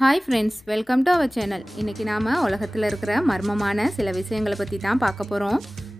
Hi friends welcome to our channel இன்றைக்கி நாம் உலகத்தில் இருக்கிற மர்மமான சில விஷயங்களை பற்றி தான் பார்க்க போகிறோம்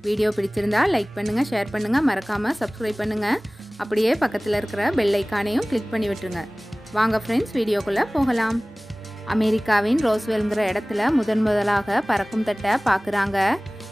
வீடியோ பிடிச்சிருந்தா லைக் பண்ணுங்கள் ஷேர் பண்ணுங்கள் மறக்காமல் சப்ஸ்கிரைப் பண்ணுங்கள் அப்படியே பக்கத்தில் இருக்கிற பெல் ஐக்கானையும் கிளிக் பண்ணி விட்டுருங்க. வாங்க ஃப்ரெண்ட்ஸ் வீடியோக்குள்ளே போகலாம். அமெரிக்காவின் ரோஸ்வெல்ங்கிற இடத்துல முதன் முதலாக பறக்கும் தட்டை பார்க்குறாங்க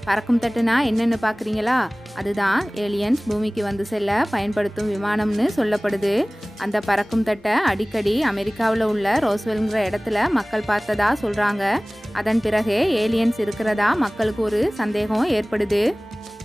பறக்கும் தட்டுனா என்னென்னு பார்க்குறீங்களா அதுதான் ஏலியன்ஸ் பூமிக்கு வந்து செல்ல பயன்படுத்தும் விமானம்னு சொல்லப்படுது. அந்த பறக்கும் தட்டை அடிக்கடி அமெரிக்காவில் உள்ள ரோஸ்வெல்ங்கிற இடத்துல மக்கள் பார்த்ததா சொல்கிறாங்க அதன் பிறகே ஏலியன்ஸ் இருக்கிறதா மக்களுக்கு ஒரு சந்தேகம் ஏற்படுது.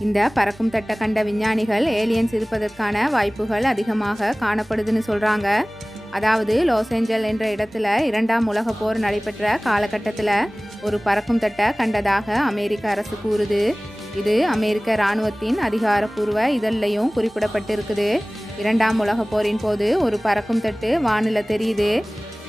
இந்த பறக்கும் தட்டை கண்ட விஞ்ஞானிகள் ஏலியன்ஸ் இருப்பதற்கான வாய்ப்புகள் அதிகமாக காணப்படுதுன்னு சொல்கிறாங்க அதாவது லாஸ் ஏஞ்சல் என்ற இடத்துல இரண்டாம் உலக போர் நடைபெற்ற காலகட்டத்தில் ஒரு பறக்கும் தட்டை கண்டதாக அமெரிக்க அரசு கூறுது. இது அமெரிக்க இராணுவத்தின் அதிகாரப்பூர்வ இதழ்லையும் குறிப்பிடப்பட்டிருக்குது. இரண்டாம் உலக போரின் போது ஒரு பறக்கும் தட்டு வானில தெரியுது.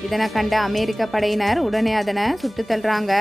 இதனை கண்ட அமெரிக்க படையினர் உடனே அதனை சுட்டு தள்ளுறாங்க.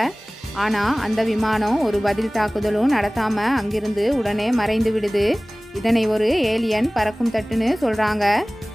ஆனால் அந்த விமானம் ஒரு பதில் தாக்குதலும் நடத்தாமல் அங்கிருந்து உடனே மறைந்து விடுது. இதனை ஒரு ஏலியன் பறக்கும் தட்டுன்னு சொல்கிறாங்க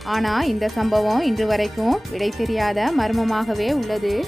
ஆனால் இந்த சம்பவம் இன்று வரைக்கும் விடை தெரியாத மர்மமாகவே உள்ளது.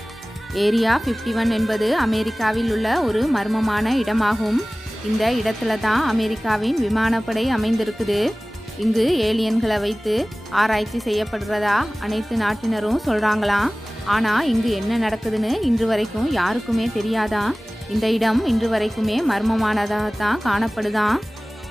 ஏரியா ஃபிஃப்டி ஒன் என்பது அமெரிக்காவில் உள்ள ஒரு மர்மமான இடமாகும். இந்த இடத்துல தான் அமெரிக்காவின் விமானப்படை அமைந்திருக்குது. இங்கு ஏலியன்களை வைத்து ஆராய்ச்சி செய்யப்படுறதா அனைத்து நாட்டினரும் சொல்கிறாங்களாம் ஆனால் இங்கு என்ன நடக்குதுன்னு இன்று வரைக்கும் யாருக்குமே தெரியாதான் இந்த இடம் இன்று வரைக்குமே மர்மமானதாக தான் காணப்படுதான்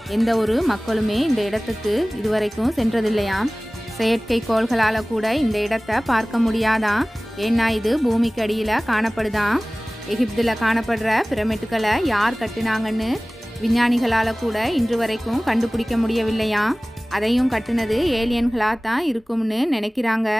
எந்த ஒரு மக்களுமே இந்த இடத்துக்கு இதுவரைக்கும் சென்றதில்லையாம் செயற்கை கோள்களால் கூட இந்த இடத்தை பார்க்க முடியாதான் ஏன்னா இது பூமிக்கு அடியில் காணப்படுதான் எகிப்தில் காணப்படுற பிரமிட்டுகளை யார் கட்டினாங்கன்னு விஞ்ஞானிகளால் கூட இன்று வரைக்கும் கண்டுபிடிக்க முடியவில்லையாம் அதையும் கட்டினது ஏலியன்களாக தான் இருக்கும்னு நினைக்கிறாங்க.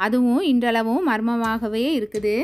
அதுவும் இன்றளவும் மர்மமாகவே இருக்குது.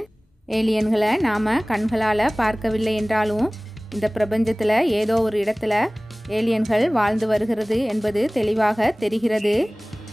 ஏலியன்களை நாம் கண்களால் பார்க்கவில்லை என்றாலும் இந்த பிரபஞ்சத்தில் ஏதோ ஒரு இடத்துல ஏலியன்கள் வாழ்ந்து வருகிறது என்பது தெளிவாக தெரிகிறது.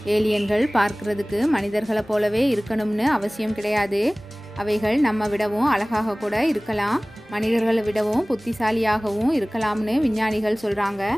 ஏலியன்கள் பார்க்கறதுக்கு மனிதர்களை போலவே இருக்கணும்னு அவசியம் கிடையாது. அவைகள் நம்ம விடவும் அழகாக கூட இருக்கலாம். மனிதர்களை விடவும் புத்திசாலியாகவும் இருக்கலாம்னு விஞ்ஞானிகள் சொல்கிறாங்க